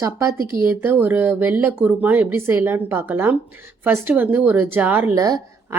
சப்பாத்திக்கு ஏற்ற ஒரு வெள்ளை குருமா எப்படி செய்யலான்னு பார்க்கலாம். ஃபஸ்ட்டு வந்து ஒரு ஜாரில்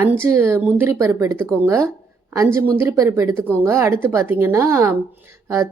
அஞ்சு முந்திரி பருப்பு எடுத்துக்கோங்க. அஞ்சு முந்திரி பருப்பு எடுத்துக்கோங்க. அடுத்து பார்த்திங்கன்னா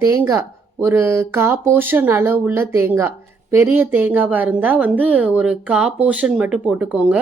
தேங்காய். ஒரு கா போர்ஷன் அளவு உள்ள தேங்காய். பெரிய தேங்காவாக இருந்தால் வந்து ஒரு கா போர்ஷன் மட்டும் போட்டுக்கோங்க.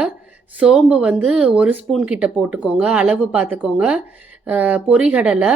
சோம்பு வந்து ஒரு ஸ்பூன் கிட்ட போட்டுக்கோங்க. அளவு பார்த்துக்கோங்க பொரிகடலை.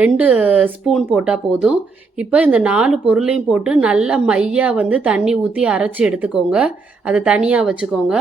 ரெண்டு ஸ்பூன் போட்டால் போதும். இப்போ இந்த நாலு பொருளையும் போட்டு நல்லா மையாக வந்து தண்ணி ஊற்றி அரைச்சி எடுத்துக்கோங்க. அதை தனியாக வச்சுக்கோங்க.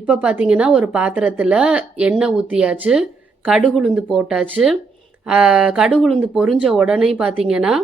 இப்போ பார்த்தீங்கன்னா ஒரு பாத்திரத்தில் எண்ணெய் ஊற்றியாச்சு கடுகுளுந்து போட்டாச்சு. கடுகுளுந்து பொரிஞ்ச உடனே பார்த்தீங்கன்னா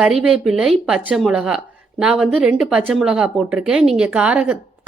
கறிவேப்பிலை பச்சை மிளகா. நான் வந்து ரெண்டு பச்சை மிளகா போட்டிருக்கேன். நீங்கள் கார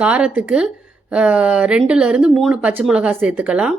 காரத்துக்கு ரெண்டுலேருந்து மூணு பச்சை மிளகா சேர்த்துக்கலாம்.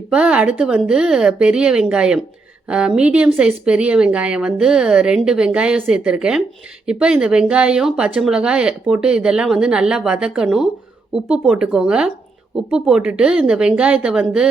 இப்போ அடுத்து வந்து பெரிய வெங்காயம். மீடியம் சைஸ் பெரிய வெங்காயம் வந்து ரெண்டு வெங்காயம் சேர்த்துருக்கேன். இப்போ இந்த வெங்காயம் பச்சை மிளகாய் போட்டு இதெல்லாம் வந்து நல்லா வதக்கணும். உப்பு போட்டுக்கோங்க. உப்பு போட்டுட்டு இந்த வெங்காயத்தை வந்து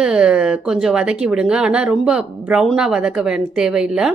கொஞ்சம் வதக்கி விடுங்க. ஆனால் ரொம்ப ப்ரௌனாக வதக்க வே தேவையில்லை.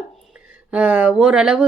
ஓரளவு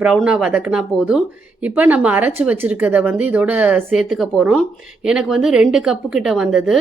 ப்ரௌனாக வதக்குனா போதும். இப்போ நம்ம அரைச்சி வச்சுருக்கத வந்து இதோட சேர்த்துக்க போகிறோம் எனக்கு வந்து ரெண்டு கப்பு கிட்ட வந்தது.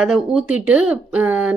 அதை ஊற்றிட்டு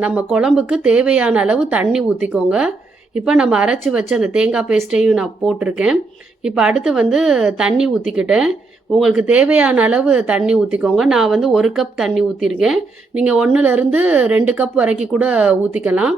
நம்ம குழம்புக்கு தேவையான அளவு தண்ணி ஊற்றிக்கோங்க இப்போ நம்ம அரைச்சி வச்ச அந்த தேங்காய் பேஸ்ட்டையும் நான் போட்டிருக்கேன். இப்போ அடுத்து வந்து தண்ணி ஊற்றிக்கிட்டேன் உங்களுக்கு தேவையான அளவு தண்ணி ஊற்றிக்கோங்க நான் வந்து ஒரு கப் தண்ணி ஊற்றிருக்கேன் நீங்கள் ஒன்றுலேருந்து ரெண்டு கப் வரைக்கும் கூட ஊற்றிக்கலாம்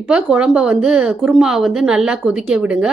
இப்போ குழம்ப வந்து குருமா வந்து நல்லா கொதிக்க விடுங்க.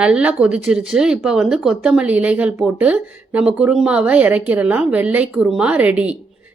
நல்லா கொதிச்சிருச்சு. இப்போ வந்து கொத்தமல்லி இலைகள் போட்டு நம்ம குருமாவை இறக்கிடலாம். வெள்ளை குருமா ரெடி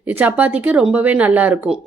சப்பாத்திக்கு ரொம்பவே நல்லாயிருக்கும்